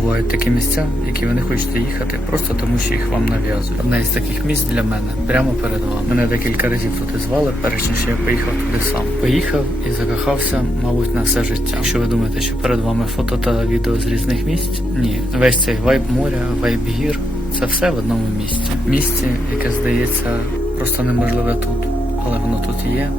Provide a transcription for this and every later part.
бувають такі місця, які ви не хочете їхати, просто тому що їх вам нав'язують. Одне із таких місць для мене прямо перед вами. Мене декілька разів туди звали, перш ніж я поїхав туди сам. Поїхав і закохався, мабуть, на все життя. Якщо ви думаєте, що перед вами фото та відео з різних місць, ні, весь цей вайб моря, вайб гір. Це все в одному місці. Місці, яке здається просто неможливе тут, але воно тут є,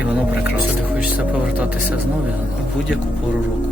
і воно прекрасне. Сюди хочеться повертатися знову знову в будь-яку пору року.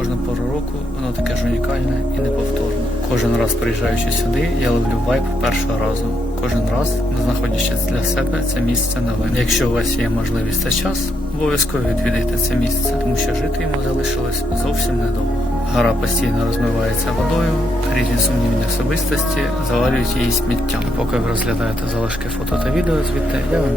Кожну пору року воно таке ж унікальне і неповторне. Кожен раз приїжджаючи сюди, я ловлю вайб першого разу. Кожен раз, знаходячи для себе це місце нове. Якщо у вас є можливість та час, обов'язково відвідайте це місце, тому що жити йому залишилось зовсім недовго. Гора постійно розмивається водою, різні сумнівні особистості завалюють її сміттям. Поки ви розглядаєте залишки фото та відео звідти, я вам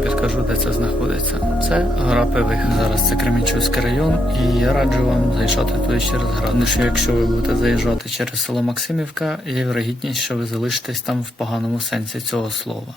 підкажу, де це знаходиться. Це гора Пивих. Зараз це Кременчуцький район, і я раджу вам заїжджати туди через град. Тому що якщо ви будете заїжджати через село Максимівка, є вірогідність, що ви залишитесь там в поганому сенсі цього слова.